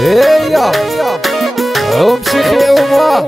هيا. ومشي خي وما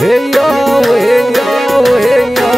هيا وهيا وهيا.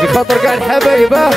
في خاطر كاع الحبايبه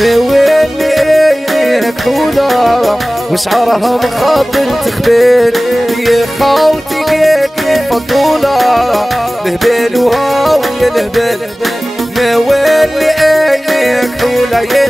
ويلي عينيك حولة وشعرها مخاطر تخبل يا خاوتي قيك فضولة لهبل وهاوية لهبل ما ويلي عينيك حولة يا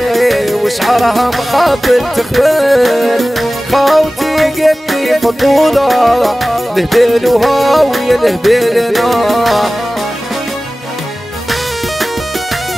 وشعرها مخاطر تخبل خاوتي قيك فضولة لهبل وهاوية لهبل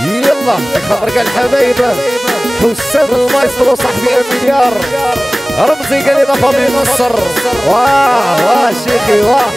يلا خاطرك الحبايبه حسام المايسترو صاحبي مليار رمزي قال لي من مصر. واه واه شيخي واه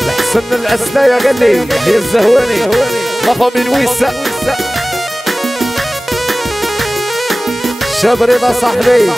الحسن العسلاية قال لي يحيى الزهواني. ضفه من ويسا شاب رضا صاحبي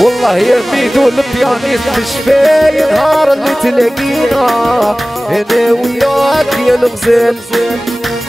والله يا ميدو البيانيست مش فاي نهار اللي تلاقينا أنا وياك يا الغزال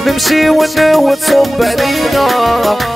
نمشي ونوت صب علينا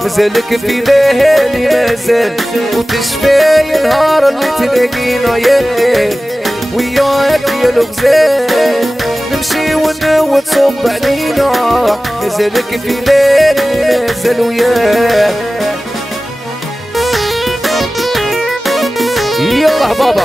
مازالك في ذهني مازال وتشفي نهار اللي تلاقينا يا وياك يا الغزال نمشي ونوت صب علينا مازالك في ذهني مازال وياك. يلا بابا.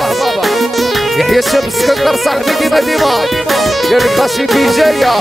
يحيى الشاب السكندر صاحبي ديما ديما يا رقاشي في جاية.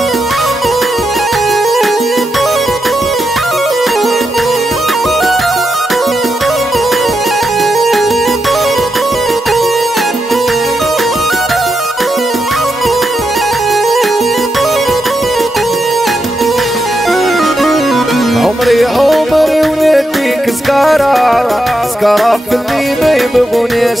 سكارة سكارة في اللي ما يبغونيش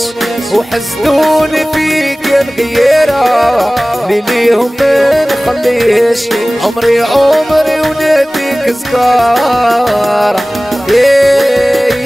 وحسدوني فيك الغيرة. ليهم ما نخليش عمري عمري ونديك سكارة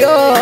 يا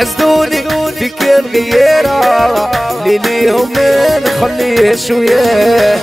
حسدوني فيك الغيرة. ليهم ما نخليش وياه.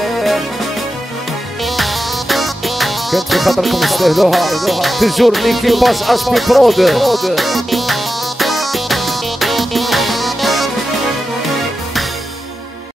Këtë që katër këmë së të doha Të gjurë një kipas ashtë për prodë